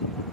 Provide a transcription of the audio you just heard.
Unidos.